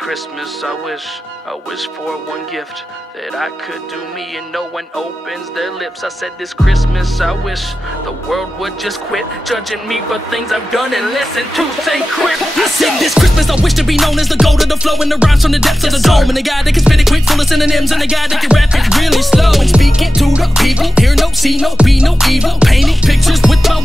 Christmas, I wish, I wish for one gift that I could do me and no one opens their lips. I said this Christmas, I wish the world would just quit judging me for things I've done and listen to St. Crypt. I said this Christmas, I wish to be known as the GOAT of the flow and the rhymes from the depths of the dome. And the guy that can spit it quick, full of synonyms, and the guy that can rap it really slow. And speak it to the people, hear no, see no, be no evil. Painting pictures with my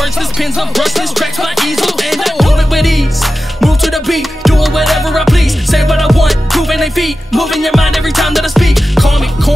words, this pens, my brushless tracks, my easel, and I do it with ease. The beat, doing whatever I please. Say what I want, moving their feet, moving your mind every time that I speak. Call me corny,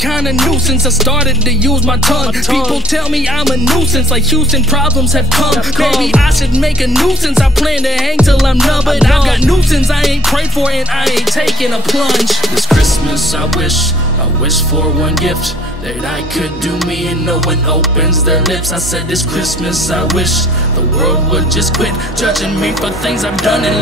been kinda nuisance. I started to use my tongue. People tell me I'm a nuisance, like Houston problems have come. Maybe I should make a nuisance. I plan to hang till I'm numb, but I've got nuisance I ain't prayed for and I ain't taking a plunge. This Christmas, I wish, I wish for one gift that I could do me and no one opens their lips. I said this Christmas, I wish the world would just quit judging me for things I've done and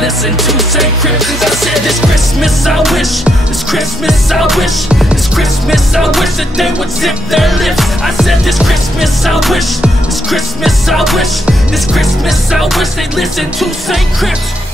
listen to St. Crypt. I said this Christmas, I wish, this Christmas, I wish, Christmas, I wish that they would zip their lips. I said this Christmas, I wish, this Christmas, I wish, this Christmas, I wish they'd listen to St. Crypt.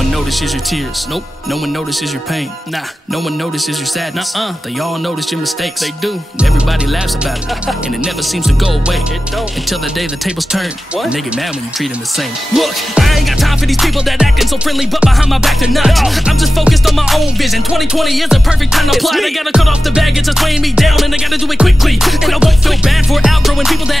No one notices your tears. Nope. No one notices your pain. Nah. No one notices your sadness. Nah. Uh. They all notice your mistakes. They do. Everybody laughs about it, and it never seems to go away. It don't. Until the day the tables turn. What? And they get mad when you treat them the same. Look, I ain't got time for these people that acting so friendly, but behind my back they're not. I'm just focused on my own vision. 2020 is the perfect time to apply. They gotta cut off the baggage that's weighing me down, and they gotta do it quickly. And I won't feel bad for outgrowing people that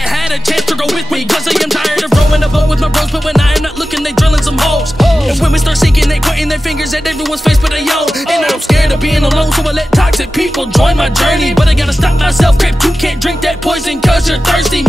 had a chance fingers at everyone's face, but they own. And I'm scared of being alone, so I let toxic people join my journey. But I gotta stop myself, crap. You can't drink that poison cause you're thirsty,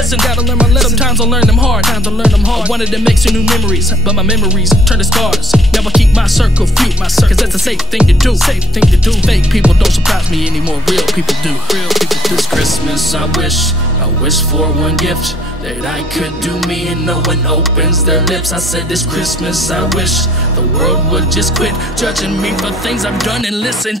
I gotta learn my lesson. Sometimes I learn them hard, times I learn them hard. I wanted to make some new memories, but my memories turn to scars. Now I keep my circle few, my circle. Cause that's a safe thing to do. Safe thing to do. Fake people don't surprise me anymore. Real people do. Real people do. This Christmas, I wish, I wish for one gift that I could do me and no one opens their lips. I said this Christmas, I wish the world would just quit judging me for things I've done and listen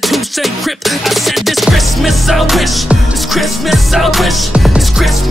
to say crypt.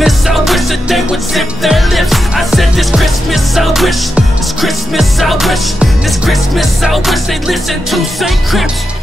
Christmas, I wish that they would zip their lips. I said this Christmas, I wish, this Christmas, I wish, this Christmas, I wish they'd listen to St. crypt.